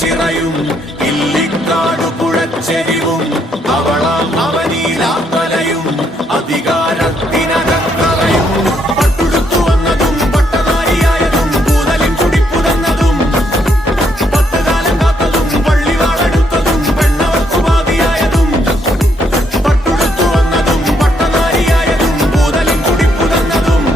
ചിറയും ഇല്ലിക്കാടു പുഴച്ചെരിവും അവള